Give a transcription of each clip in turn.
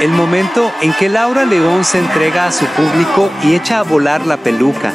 el momento en que Laura León se entrega a su público y echa a volar la peluca.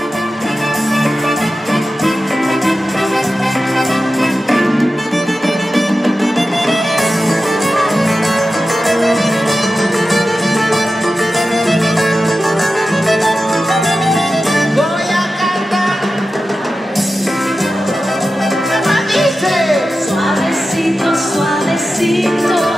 suavecito, suavecito.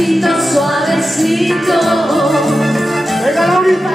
suavecito, suavecito.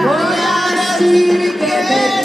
Voy a que te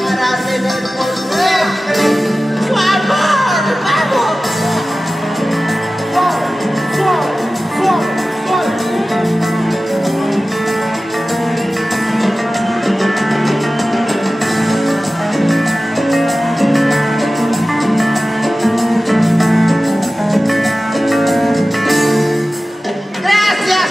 para tener poder.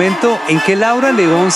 momento en que Laura León